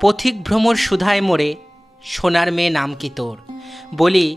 পথিক ভ্রমর সুধায় মোড়ে সোনার মেয়ে নাম কি তোর? বলি,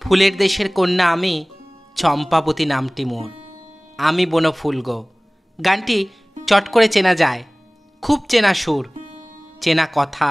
ফুলের দেশের কন্যা আমি, চম্পাবতী নামটি মোর। আমি বনো ফুল গো। গানটি চট করে চেনা যায়, খুব চেনা সুর, চেনা কথা।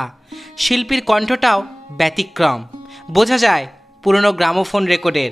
শিল্পীর কণ্ঠটাও ব্যতিক্রম। বোঝা যায় পুরনো গ্রামোফোন রেকর্ডের।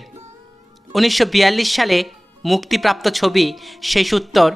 উনিশশো বিয়াল্লিশ সালে মুক্তিপ্রাপ্ত ছবি শেষ উত্তর,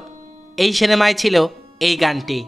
এই সিনেমায় ছিল এই গানটি।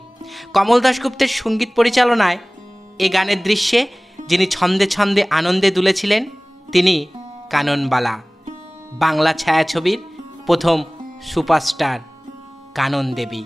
কমল দাশগুপ্তের সংগীত পরিচালনায় এ গানের দৃশ্যে যিনি ছন্দে ছন্দে আনন্দে দুলেছিলেন, তিনি কাননবালা, বাংলা ছায়াছবির প্রথম সুপারস্টার কানন দেবী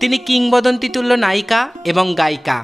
তিনি কিংবদন্তিতুল্য নায়িকা এবং গায়িকা,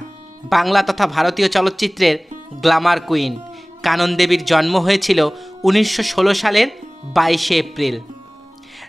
বাংলা তথা ভারতীয় চলচ্চিত্রের গ্ল্যামার কুইন। কানন দেবীর জন্ম হয়েছিল উনিশশো ষোলো সালের বাইশে এপ্রিল।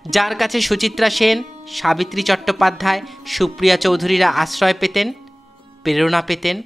যার কাছে সুচিত্রা সেন সাবিত্রী চট্টোপাধ্যায়, সুপ্রিয়া চৌধুরীরা আশ্রয় পেতেন, প্রেরণা পেতেন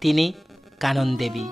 তিনি কানন দেবী।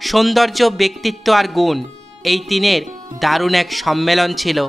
সৌন্দর্য, ব্যক্তিত্ব আর গুণ এই তিনের দারুণ এক সম্মেলন ছিল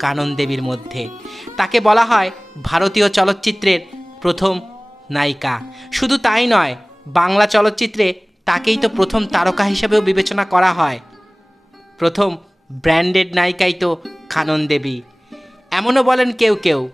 কানন দেবীর মধ্যে। তাকে বলা হয় ভারতীয় চলচ্চিত্রের প্রথম নায়িকা। শুধু তাই নয়, বাংলা চলচ্চিত্রে তাকেই তো প্রথম তারকা হিসেবেও বিবেচনা করা হয়। প্রথম ব্র্যান্ডেড নায়িকাই তো কানন দেবী। এমনও বলেন কেউ কেউ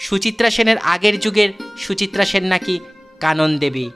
সুচিত্রা সেনের আগের যুগের সুচিত্রা সেন নাকি কানন দেবী।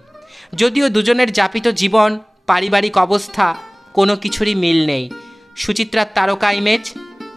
যদিও দুজনের যাপিত জীবন, পারিবারিক অবস্থা, কোনো কিছুরই মিল নেই। সুচিত্রার তারকা ইমেজ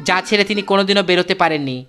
যা ছেড়ে তিনি কোনোদিনও বেরোতে পারেননি।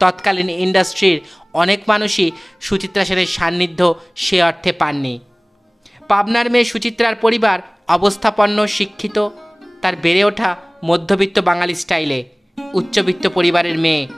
তৎকালীন ইন্ডাস্ট্রির অনেক মানুষই সুচিত্রা সেনের সান্নিধ্য সে অর্থে পাননি। পাবনার মেয়ে সুচিত্রার পরিবার অবস্থাপন্ন, শিক্ষিত, তার বেড়ে ওঠা মধ্যবিত্ত বাঙালি স্টাইলে উচ্চবিত্ত পরিবারের মেয়ে।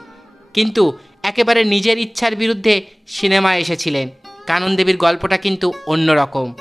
কিন্তু একেবারে নিজের ইচ্ছার বিরুদ্ধে সিনেমায় এসেছিলেন। কানন দেবীর গল্পটা কিন্তু অন্যরকম।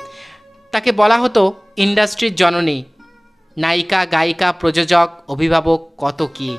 তাকে বলা হতো ইন্ডাস্ট্রির জননী। নায়িকা, গায়িকা, প্রযোজক, অভিভাবক কত কী।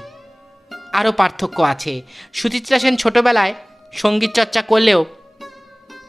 আরও পার্থক্য আছে। সুচিত্রা সেন ছোটোবেলায় সংগীত চর্চা করলেও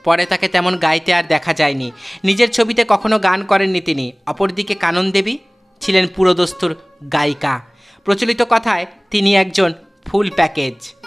পরে তাকে তেমন গাইতে আর দেখা যায়নি। নিজের ছবিতে কখনো গান করেননি তিনি। অপরদিকে কানন দেবী ছিলেন পুরোদস্তুর গায়িকা। প্রচলিত কথায় তিনি একজন ফুল প্যাকেজ।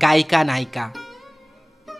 গায়িকা, নায়িকা।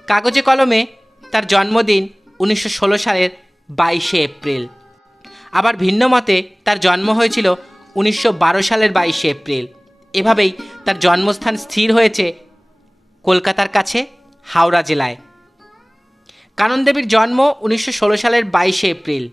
কাগজে কলমে তার জন্মদিন উনিশশো ষোলো সালের বাইশে এপ্রিল। আবার ভিন্ন মতে তার জন্ম হয়েছিল উনিশশো বারো সালের বাইশে এপ্রিল। এভাবেই তার জন্মস্থান স্থির হয়েছে কলকাতার কাছে, হাওড়া জেলায়। কানন দেবীর জন্ম উনিশশো ষোলো সালের বাইশে এপ্রিল।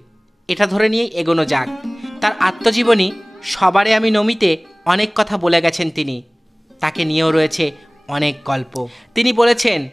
এটা ধরে নিয়েই এগোনো যাক। তার আত্মজীবনী সবারে আমি নমিতে অনেক কথা বলে গেছেন তিনি। তাকে নিয়েও রয়েছে অনেক গল্প। তিনি বলেছেন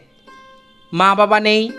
মা বাবা নেই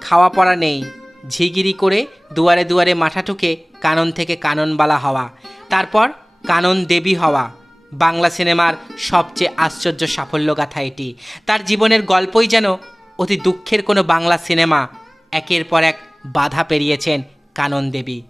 খাওয়া পড়া নেই, ঝিগিরি করে দুয়ারে দুয়ারে মাথা ঠুকে কানন থেকে কাননবালা হওয়া, তারপর কানন দেবী হওয়া, বাংলা সিনেমার সবচেয়ে আশ্চর্য সাফল্য সাফল্যগাথা এটি। তার জীবনের গল্পই যেন অতি দুঃখের কোনো বাংলা সিনেমা, একের পর এক বাধা পেরিয়েছেন কানন দেবী।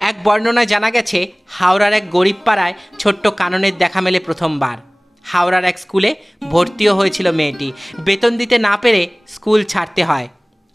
এক বর্ণনায় জানা গেছে, হাওড়ার এক গরিব পাড়ায় ছোট্ট কাননের দেখা মেলে প্রথমবার। হাওড়ার এক স্কুলে ভর্তিও হয়েছিল মেয়েটি। বেতন দিতে না পেরে স্কুল ছাড়তে হয়।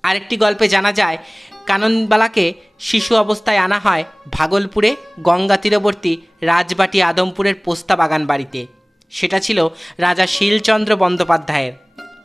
আরেকটি গল্পে জানা যায়, কাননবালাকে শিশু অবস্থায় আনা হয় ভাগলপুরে গঙ্গা তীরবর্তী রাজবাটি আদমপুরের পোস্তা বাগান বাড়িতে। সেটা ছিল রাজা শীলচন্দ্র বন্দ্যোপাধ্যায়ের।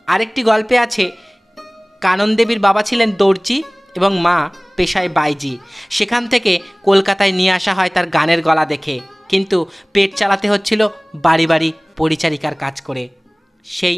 আরেকটি গল্পে আছে কানন দেবীর বাবা ছিলেন দর্জি এবং মা পেশায় বাইজি। সেখান থেকে কলকাতায় নিয়ে আসা হয় তার গানের গলা দেখে। কিন্তু পেট চালাতে হচ্ছিল বাড়ি বাড়ি পরিচারিকার কাজ করে। সেই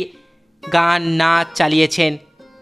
গান নাচ চালিয়েছেন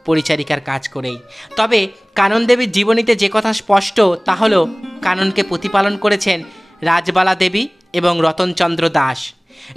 পরিচারিকার কাজ করেই। তবে কানন দেবীর জীবনীতে যে কথা স্পষ্ট, তা হল কাননকে প্রতিপালন করেছেন রাজবালা দেবী এবং রতনচন্দ্র দাস।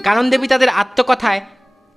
কানন দেবী তাদের আত্মকথায়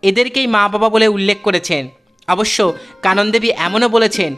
এদেরকেই মা বাবা বলে উল্লেখ করেছেন। অবশ্য কানন দেবী এমনও বলেছেন,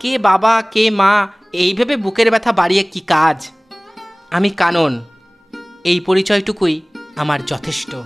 কে বাবা, কে মা এইভাবে বুকের ব্যথা বাড়িয়ে কি কাজ? আমি কানন। এই পরিচয়টুকুই আমার যথেষ্ট।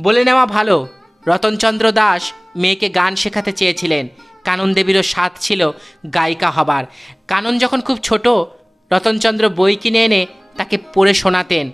বলে নেওয়া ভালো, রতনচন্দ্র দাস মেয়েকে গান শেখাতে চেয়েছিলেন। কানন দেবীরও স্বাদ ছিল গায়িকা হবার। কানন যখন খুব ছোট, রতনচন্দ্র বই কিনে এনে তাকে পড়ে শোনাতেন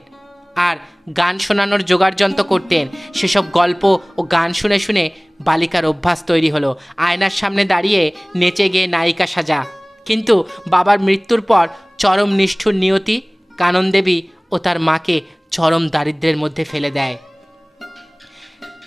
আর গান শোনানোর যোগাড়যন্ত্র করতেন। সেসব গল্প ও গান শুনে শুনে বালিকার অভ্যাস তৈরি হলো। আয়নার সামনে দাঁড়িয়ে নেচে গিয়ে নায়িকা সাজা। কিন্তু বাবার মৃত্যুর পর চরম নিষ্ঠুর নিয়তি কানন দেবী ও তার মাকে চরম দারিদ্র্যের মধ্যে ফেলে দেয়।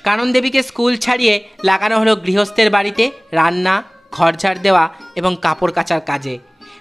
কানন দেবীকে স্কুল ছাড়িয়ে লাগানো হলো গৃহস্থের বাড়িতে রান্না, ঘর ঝাড় দেওয়া এবং কাপড় কাচার কাজে।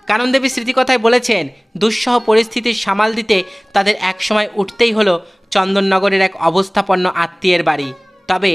কানন দেবী স্মৃতিকথায় বলেছেন, দুঃসহ পরিস্থিতির সামাল দিতে তাদের একসময় উঠতেই হলো চন্দননগরের এক অবস্থাপন্ন আত্মীয়ের বাড়ি। তবে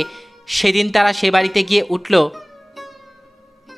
সেদিন তারা সে বাড়িতে গিয়ে উঠল।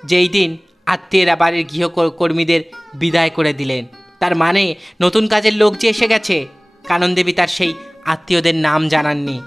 যেই দিন আত্মীয়রা বাড়ির গৃহকর্মীদের বিদায় করে দিলেন। তার মানে নতুন কাজের লোক যে এসে গেছে, কানন দেবী তার সেই আত্মীয়দের নাম জানাননি।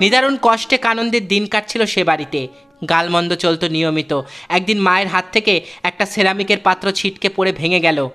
নিদারুণ কষ্টে কানন্দের দিন কাটছিল সে বাড়িতে। গালমন্দ চলতো নিয়মিত। একদিন মায়ের হাত থেকে একটা সেরামিকের পাত্র ছিটকে পড়ে ভেঙে গেল।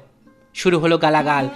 শুরু হলো গালাগাল।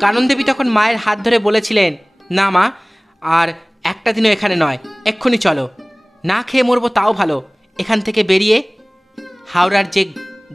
কানন্দেবী তখন মায়ের হাত ধরে বলেছিলেন, না মা, আর একটা দিনও এখানে নয়, এক্ষুনি চলো। না খেয়ে মরবো তাও ভালো। এখান থেকে বেরিয়ে হাওড়ার যে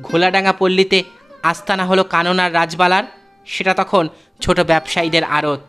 ঘোলাডাঙ্গা পল্লীতে আস্তানা হলো কাননার রাজবালার, সেটা তখন ছোট ব্যবসায়ীদের আড়ত।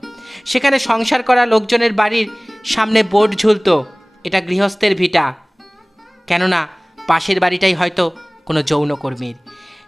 সেখানে সংসার করা লোকজনের বাড়ির সামনে বোর্ড ঝুলতো, এটা গৃহস্থের ভিটা। কেননা পাশের বাড়িটাই হয়তো কোনো যৌনকর্মীর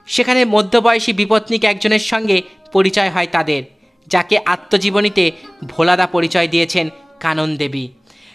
সেখানে মধ্যবয়সী বিপত্নিক একজনের সঙ্গে পরিচয় হয় তাদের, যাকে আত্মজীবনীতে ভোলাদা পরিচয় দিয়েছেন কানন দেবী।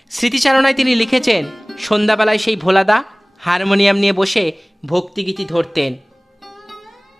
স্মৃতিচারণায় তিনি লিখেছেন, সন্ধ্যাবেলায় সেই ভোলাদা হারমোনিয়াম নিয়ে বসে ভক্তিগীতি ধরতেন।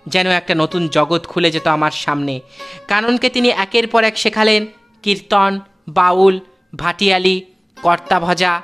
যেন একটা নতুন জগৎ খুলে যেত আমার সামনে। কাননকে তিনি একের পর এক শেখালেন, কীর্তন, বাউল, ভাটিয়ালি, কর্তা ভজা,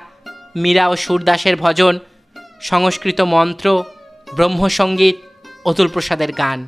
মীরা ও সুরদাসের ভজন, সংস্কৃত মন্ত্র ব্রহ্মসঙ্গীত অতুল প্রসাদের গান।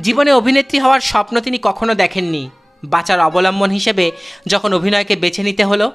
জীবনে অভিনেত্রী হওয়ার স্বপ্ন তিনি কখনো দেখেননি। বাঁচার অবলম্বন হিসেবে যখন অভিনয়কে বেছে নিতে হলো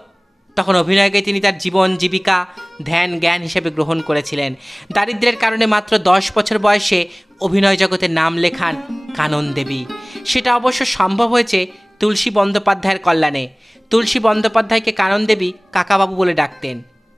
তখন অভিনয়কে তিনি তার জীবন, জীবিকা, ধ্যান, জ্ঞান হিসেবে গ্রহণ করেছিলেন। দারিদ্র্যের কারণে মাত্র দশ বছর বয়সে অভিনয় জগতে নাম লেখান কানন দেবী। সেটা অবশ্য সম্ভব হয়েছে তুলসী বন্দ্যোপাধ্যায়ের কল্যাণে। তুলসী বন্দ্যোপাধ্যায়কে কানন দেবী কাকাবাবু বলে ডাকতেন।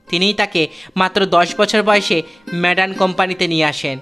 তিনিই তাকে মাত্র দশ বছর বয়সে ম্যাডান কোম্পানিতে নিয়ে আসেন।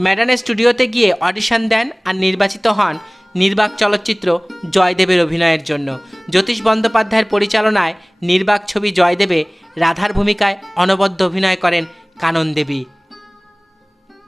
ম্যাডানের স্টুডিওতে গিয়ে অডিশন দেন আর নির্বাচিত হন নির্বাক চলচ্চিত্র জয়দেবের অভিনয়ের জন্য। জ্যোতিষ বন্দ্যোপাধ্যায়ের পরিচালনায় নির্বাক ছবি জয়দেবে রাধার ভূমিকায় অনবদ্য অভিনয় করেন কানন দেবী।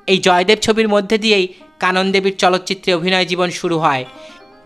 এই জয়দেব ছবির মধ্যে দিয়েই কানন দেবীর চলচ্চিত্রে অভিনয় জীবন শুরু হয়।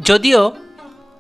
যদিও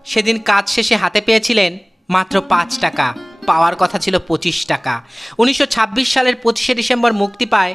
সেদিন কাজ শেষে হাতে পেয়েছিলেন মাত্র পাঁচ টাকা, পাওয়ার কথা ছিল পঁচিশ টাকা। উনিশশো ছাব্বিশ সালের পঁচিশে ডিসেম্বর মুক্তি পায়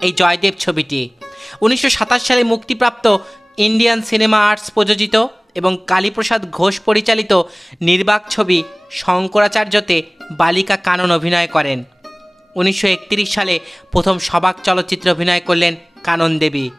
এই জয়দেব ছবিটি। উনিশশো সাতাশ সালে মুক্তিপ্রাপ্ত ইন্ডিয়ান সিনেমা আর্টস প্রযোজিত এবং কালীপ্রসাদ ঘোষ পরিচালিত নির্বাক ছবি শঙ্করাচার্যতে বালিকা কানন অভিনয় করেন। উনিশশো একত্রিশ সালে প্রথম সবাক চলচ্চিত্রে অভিনয় করলেন কানন দেবী।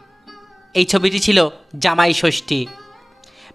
এই ছবিটি ছিল জামাই ষষ্ঠী।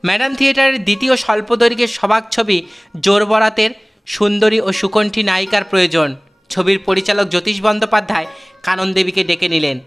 ম্যাডাম থিয়েটারের দ্বিতীয় স্বল্পদৈর্ঘ্যের সবাক ছবি জোর বরাতের সুন্দরী ও সুকণ্ঠী নায়িকার প্রয়োজন। ছবির পরিচালক জ্যোতিষ বন্দ্যোপাধ্যায় কানন দেবীকে ডেকে নিলেন।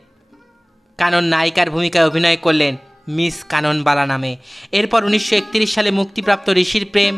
কানন নায়িকার ভূমিকায় অভিনয় করলেন মিস কাননবালা নামে। এরপর উনিশশো একত্রিশ সালে মুক্তিপ্রাপ্ত ঋষির প্রেম,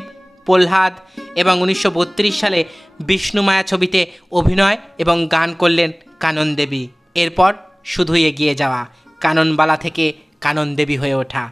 প্রহ্লাদ এবং উনিশশো বত্রিশ সালে বিষ্ণুমায়া ছবিতে অভিনয় এবং গান করলেন কানন দেবী এরপর শুধুই এগিয়ে যাওয়া, কাননবালা থেকে কানন দেবী হয়ে ওঠা।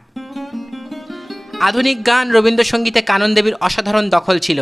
আধুনিক গান রবীন্দ্রসঙ্গীতে কানন দেবীর অসাধারণ দখল ছিল।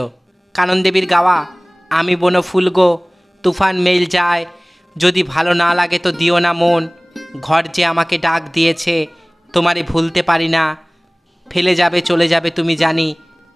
কানন দেবীর গাওয়া, আমি বনো ফুলগো তুফান মেল যায়, যদি ভালো না লাগে তো দিও না মন, ঘর যে আমাকে ডাক দিয়েছে তোমারে ভুলতে পারি না। ফেলে যাবে, চলে যাবে, তুমি জানি।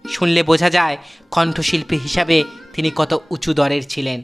শুনলে বোঝা যায়, কণ্ঠশিল্পী হিসাবে তিনি কত উঁচু দরের ছিলেন।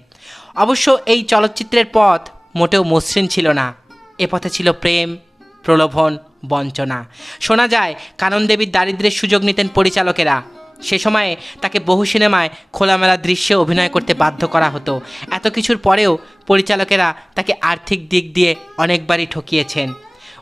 অবশ্য এই চলচ্চিত্রের পথ মোটেও মসৃণ ছিল না। এ পথে ছিল প্রেম, প্রলোভন, বঞ্চনা। শোনা যায়, কানন দেবীর দারিদ্রের সুযোগ নিতেন পরিচালকেরা। সে সময়ে তাকে বহু সিনেমায় খোলামেলা দৃশ্যে অভিনয় করতে বাধ্য করা হতো। এত কিছুর পরেও পরিচালকেরা তাকে আর্থিক দিক দিয়ে অনেকবারই ঠকিয়েছেন।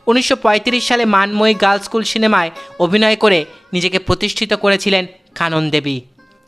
উনিশশো পঁয়ত্রিশ সালে মানময়ী গার্লস স্কুল সিনেমায় অভিনয় করে নিজেকে প্রতিষ্ঠিত করেছিলেন কানন দেবী।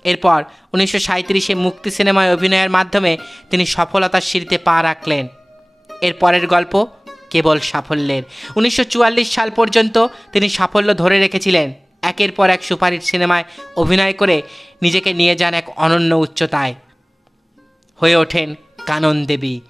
এরপর উনিশশো সাঁত্রিশে মুক্তি সিনেমায় অভিনয়ের মাধ্যমে তিনি সফলতার সিঁড়িতে পা রাখলেন। এর পরের গল্প কেবল সাফল্যের। উনিশশো চুয়াল্লিশ সাল পর্যন্ত তিনি সাফল্য ধরে রেখেছিলেন। একের পর এক সুপারির সিনেমায় অভিনয় করে নিজেকে নিয়ে যান এক অনন্য উচ্চতায়। হয়ে ওঠেন কানন দেবী।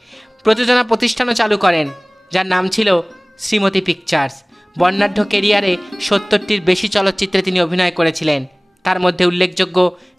প্রযোজনা প্রতিষ্ঠানও চালু করেন, যার নাম ছিল শ্রীমতী পিকচার্স বর্ণাঢ্য কেরিয়ারে সত্তরটির বেশি চলচ্চিত্রে তিনি অভিনয় করেছিলেন। তার মধ্যে উল্লেখযোগ্য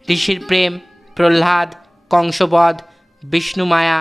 ঋষির প্রেম, প্রহ্লাদ, কংসবধ বিষ্ণুমায়া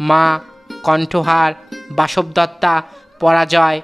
মা, কণ্ঠহার, বাসবদত্তা, পরাজয়,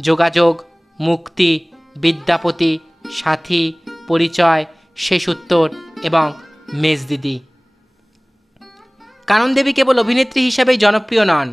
যোগাযোগ, মুক্তি, বিদ্যাপতি, সাথী, পরিচয়, শেষ উত্তর এবং মেজদিদি। কানন দেবী কেবল অভিনেত্রী হিসাবেই জনপ্রিয় নন।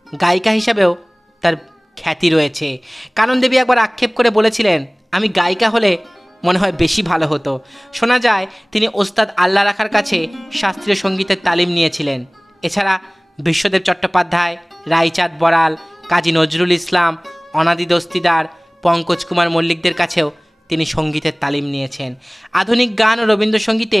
গায়িকা হিসাবেও তার খ্যাতি রয়েছে। কানন দেবী একবার আক্ষেপ করে বলেছিলেন, আমি গায়িকা হলে মনে হয় বেশি ভালো হতো। শোনা যায়, তিনি ওস্তাদ আল্লাহ রাখার কাছে শাস্ত্রীয় সঙ্গীতের তালিম নিয়েছিলেন। এছাড়া বিশ্বদেব চট্টোপাধ্যায়, রায়চাঁদ বড়াল, কাজী নজরুল ইসলাম, অনাদি দস্তিদার, পঙ্কজ কুমার মল্লিকদের কাছেও তিনি সঙ্গীতের তালিম নিয়েছেন। আধুনিক গান ও রবীন্দ্রসঙ্গীতে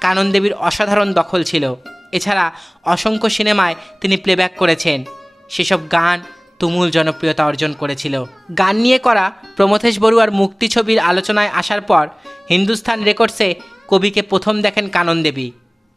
কানন দেবীর অসাধারণ দখল ছিল। এছাড়া অসংখ্য সিনেমায় তিনি প্লেব্যাক করেছেন। সেসব গান তুমুল জনপ্রিয়তা অর্জন করেছিল। গান নিয়ে করা প্রমথেশ বড়ুয়ার মুক্তি ছবির আলোচনায় আসার পর হিন্দুস্থান রেকর্ডসে কবিকে প্রথম দেখেন কানন দেবী।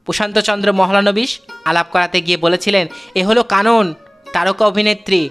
প্রশান্তচন্দ্র মহলানবিশ আলাপ করাতে গিয়ে বলেছিলেন, এ হলো কানন, তারকা অভিনেত্রী।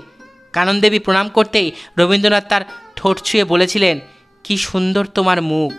কানন দেবী প্রণাম করতেই রবীন্দ্রনাথ তার ঠোঁট ছুঁয়ে বলেছিলেন, কি সুন্দর তোমার মুখ।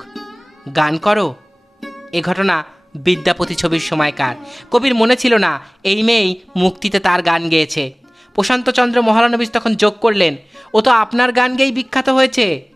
গান করো। এ ঘটনা বিদ্যাপতি ছবির সময়কার। কবির মনে ছিল না, এই মেয়েই মুক্তিতে তার গান গেয়েছে। প্রশান্তচন্দ্র মহারানবিশ তখন যোগ করলেন। ও তো আপনার গান গেয়েই বিখ্যাত হয়েছে।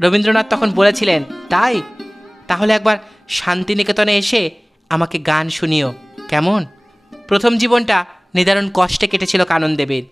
রবীন্দ্রনাথ তখন বলেছিলেন, তাই? তাহলে একবার শান্তিনিকেতনে এসে আমাকে গান শুনিও। কেমন? প্রথম জীবনটা নিদারুণ কষ্টে কেটেছিল কানন দেবের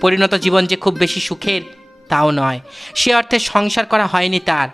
পরিণত জীবন যে খুব বেশি সুখের, তাও নয়। সে অর্থে সংসার করা হয়নি তার।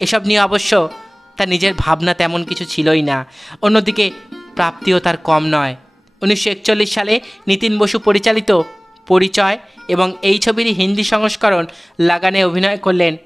এসব নিয়ে অবশ্য তার নিজের ভাবনা তেমন কিছু ছিলই না। অন্যদিকে প্রাপ্তিও তার কম নয়। উনিশশো সালে নিতিন বসু পরিচালিত পরিচয় এবং এই ছবির হিন্দি সংস্করণ লাগানে অভিনয় করলেন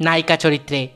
নায়িকা চরিত্রে।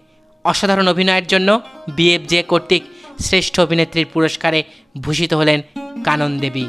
অসাধারণ অভিনয়ের জন্য বিএফজে কর্তৃক শ্রেষ্ঠ অভিনেত্রীর পুরস্কারে ভূষিত হলেন কানন দেবী।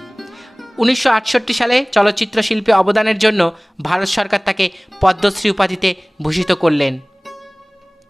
উনিশশো আটষট্টি সালে চলচ্চিত্র শিল্পে অবদানের জন্য ভারত সরকার তাকে পদ্মশ্রী উপাধিতে ভূষিত করলেন।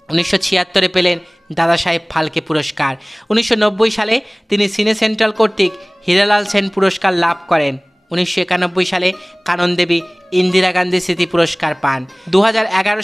উনিশশো ছিয়াত্তরে পেলেন দাদা সাহেব ফালকে পুরস্কার। উনিশশো নব্বই সালে তিনি সিনে সেন্ট্রাল কর্তৃক হীরালাল সেন পুরস্কার লাভ করেন। উনিশশো একানব্বই সালে কানন দেবী ইন্দিরা গান্ধী স্মৃতি পুরস্কার পান। দু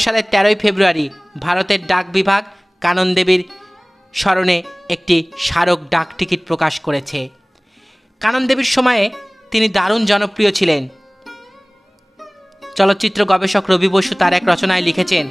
সালের তেরোই ফেব্রুয়ারি ভারতের ডাক বিভাগ কানন দেবীর স্মরণে একটি স্মারক ডাক টিকিট প্রকাশ করেছে। কানন দেবীর সময়ে তিনি দারুণ জনপ্রিয় ছিলেন। চলচ্চিত্র গবেষক রবি বসু তার এক রচনায় লিখেছেন,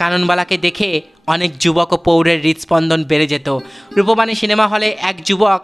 কাননবালাকে দেখে অনেক যুবক ও পৌরের হৃদস্পন্দন বেড়ে যেত। রূপবাণী সিনেমা হলে এক যুবক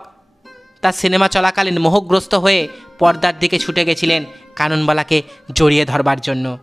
তার সিনেমা চলাকালীন মোহগ্রস্ত হয়ে পর্দার দিকে ছুটে গেছিলেন কাননবালাকে জড়িয়ে ধরবার জন্য।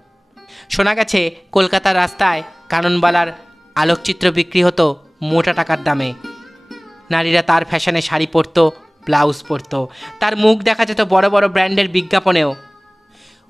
শোনা গেছে, কলকাতার রাস্তায় কাননবালার আলোকচিত্র বিক্রি হতো মোটা টাকার দামে। নারীরা তার ফ্যাশনে শাড়ি পরতো, ব্লাউজ পরতো। তার মুখ দেখা যেত বড় বড় ব্র্যান্ডের বিজ্ঞাপনেও।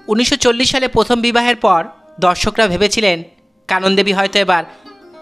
উনিশশো চল্লিশ সালে প্রথম বিবাহের পর দর্শকরা ভেবেছিলেন কানন দেবী হয়তো এবার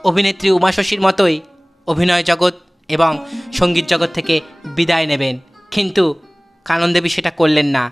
অভিনেত্রী উমা শশীর মতোই অভিনয় জগৎ এবং সংগীত জগৎ থেকে বিদায় নেবেন। কিন্তু কানন দেবী সেটা করলেন না।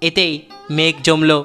এতেই মেঘ জমল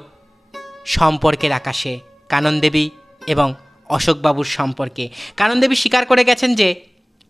সম্পর্কের আকাশে, কানন দেবী এবং অশোকবাবুর সম্পর্কে। কানন দেবী স্বীকার করে গেছেন যে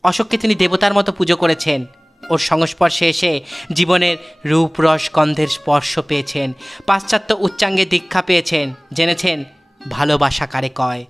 অশোককে তিনি দেবতার মতো পুজো করেছেন। ওর সংস্পর্শে এসে জীবনের রূপ, রস, গন্ধের স্পর্শ পেয়েছেন। পাশ্চাত্য উচ্চাঙ্গে দীক্ষা পেয়েছেন। জেনেছেন, ভালোবাসা কারে কয়।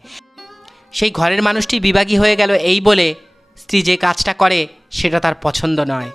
সেই ঘরের মানুষটি বিভাগী হয়ে গেল এই বলে স্ত্রী যে কাজটা করে, সেটা তার পছন্দ নয়।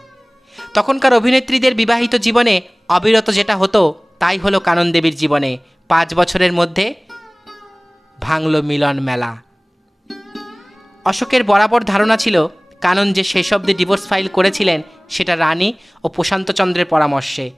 তখনকার অভিনেত্রীদের বিবাহিত জীবনে অবিরত যেটা হতো, তাই হলো কানন দেবীর জীবনে। পাঁচ বছরের মধ্যে ভাঙল মিলন মেলা। অশোকের বরাবর ধারণা ছিল, কানন যে শেষ অব্দি ডিভোর্স ফাইল করেছিলেন, সেটা রানী ও প্রশান্তচন্দ্রের পরামর্শে।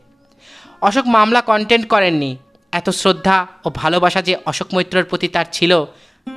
অশোক মামলা কন্টেন্ট করেননি। এত শ্রদ্ধা ও ভালোবাসা যে অশোক মৈত্রর প্রতি তার ছিল,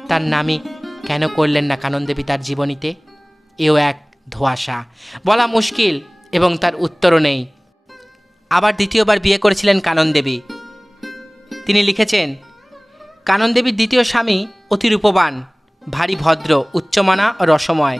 তার নামই কেন করলেন না কানন দেবী তার জীবনীতে? এও এক ধোয়াশা। বলা মুশকিল এবং তার উত্তরও নেই। আবার দ্বিতীয়বার বিয়ে করেছিলেন কানন দেবী। তিনি লিখেছেন, কানন দেবীর দ্বিতীয় স্বামী অতি রূপবান, ভারী ভদ্র, উচ্চমানা ও রসময়।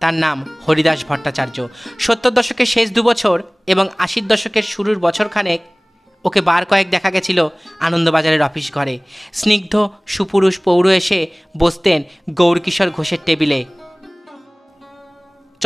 তার নাম হরিদাস ভট্টাচার্য। সত্তর দশকের শেষ দু বছর এবং আশির দশকের শুরুর বছরখানেক ওকে বার কয়েক দেখা গেছিল আনন্দবাজারের অফিস ঘরে। স্নিগ্ধ সুপুরুষ পৌর এসে বসতেন গৌরকিশোর ঘোষের টেবিলে।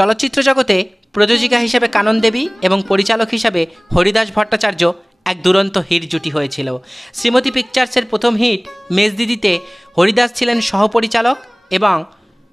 চলচ্চিত্র জগতে প্রযোজিকা হিসেবে কানন দেবী এবং পরিচালক হিসাবে হরিদাস ভট্টাচার্য এক দুরন্ত হিট জুটি হয়েছিল। শ্রীমতী পিকচার্সের প্রথম হিট মেজদিদিতে হরিদাস ছিলেন সহপরিচালক এবং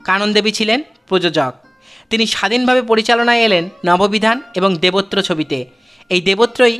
কানন দেবী ছিলেন প্রযোজক। তিনি স্বাধীনভাবে পরিচালনায় এলেন নববিধান এবং দেবত্র ছবিতে। এই দেবত্রই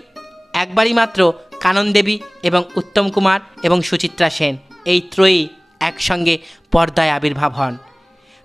একবারই মাত্র কানন দেবী এবং উত্তম কুমার এবং সুচিত্রা সেন এই ত্রয়ী একসঙ্গে পর্দায় আবির্ভাব হন।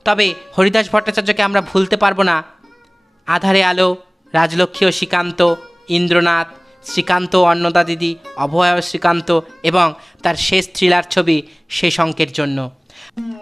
তবে হরিদাস ভট্টাচার্যকে আমরা ভুলতে পারব না। আধারে আলো, রাজলক্ষ্মী ও শ্রীকান্ত, ইন্দ্রনাথ, শ্রীকান্ত অন্নদা দিদি, অভয় শ্রীকান্ত এবং তার শেষ থ্রিলার ছবি শেষ অঙ্কের জন্য।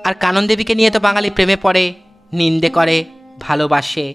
আর কানন দেবীকে নিয়ে তো বাঙালি প্রেমে পড়ে, নিন্দে করে, ভালোবাসে।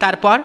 তারপর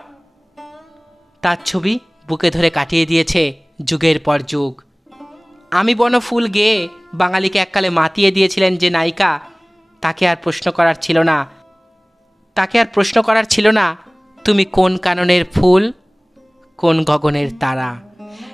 তার ছবি বুকে ধরে কাটিয়ে দিয়েছে যুগের পর যুগ। আমি বনফুল গেয়ে বাঙালিকে এককালে মাতিয়ে দিয়েছিলেন যে নায়িকা তাকে আর প্রশ্ন করার ছিল না। তাকে আর প্রশ্ন করার ছিল না, তুমি কোন কাননের ফুল, কোন গগনের তারা?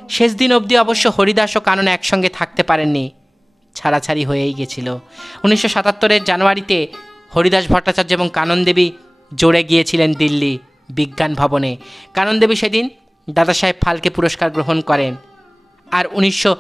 শেষ দিন অবধি অবশ্য হরিদাস ও কানন একসঙ্গে থাকতে পারেননি। ছাড়াছাড়ি হয়েই গেছিল। উনিশশো সাতাত্তরের জানুয়ারিতে হরিদাস ভট্টাচার্য এবং কানন দেবী জোরে গিয়েছিলেন দিল্লি বিজ্ঞান ভবনে। কানন দেবী সেদিন দাদা সাহেব ফালকে পুরস্কার গ্রহণ করেন। আর উনিশশো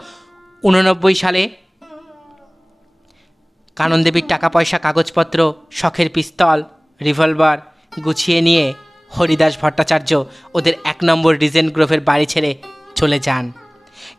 উননব্বই সালে কানন দেবীর টাকা পয়সা কাগজপত্র, শখের পিস্তল, রিভলভার গুছিয়ে নিয়ে হরিদাস ভট্টাচার্য ওদের এক নম্বর রিজেন্ট গ্রোভের বাড়ি ছেড়ে চলে যান।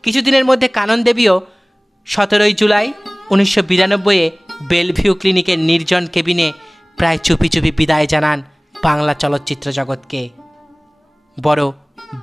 কিছুদিনের মধ্যে কানন দেবীও সতেরোই জুলাই উনিশশো বিরানব্বইয়ে বেলভিউ ক্লিনিকের নির্জন কেবিনে প্রায় চুপি চুপি বিদায় জানান বাংলা চলচ্চিত্র জগৎকে। বড়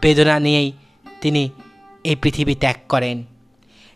বেদনা নিয়েই তিনি এই পৃথিবী ত্যাগ করেন।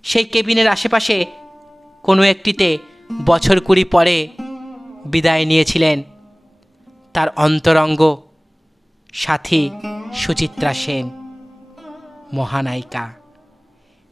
সেই কেবিনের আশেপাশে কোনো একটিতে বছর কুড়ি পরে বিদায় নিয়েছিলেন তার অন্তরঙ্গ সাথী সুচিত্রা সেন, মহানায়িকা।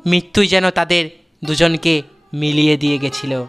মৃত্যুই যেন তাদের দুজনকে মিলিয়ে দিয়ে গেছিল।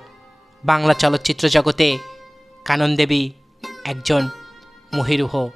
বাংলা চলচ্চিত্র জগতে কানন দেবী একজন মহিরুহ।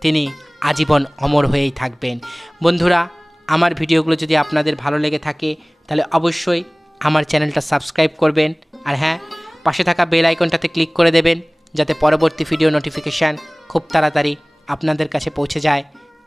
তিনি আজীবন অমর হয়েই থাকবেন। বন্ধুরা, আমার ভিডিওগুলো যদি আপনাদের ভালো লেগে থাকে, তাহলে অবশ্যই আমার চ্যানেলটা সাবস্ক্রাইব করবেন। আর হ্যাঁ পাশে থাকা বেল আইকনটাতে ক্লিক করে দেবেন যাতে পরবর্তী ভিডিও নোটিফিকেশান খুব তাড়াতাড়ি আপনাদের কাছে পৌঁছে যায়।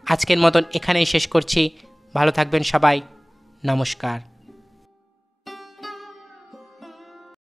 আজকের মতন এখানেই শেষ করছি। ভালো থাকবেন সবাই। নমস্কার।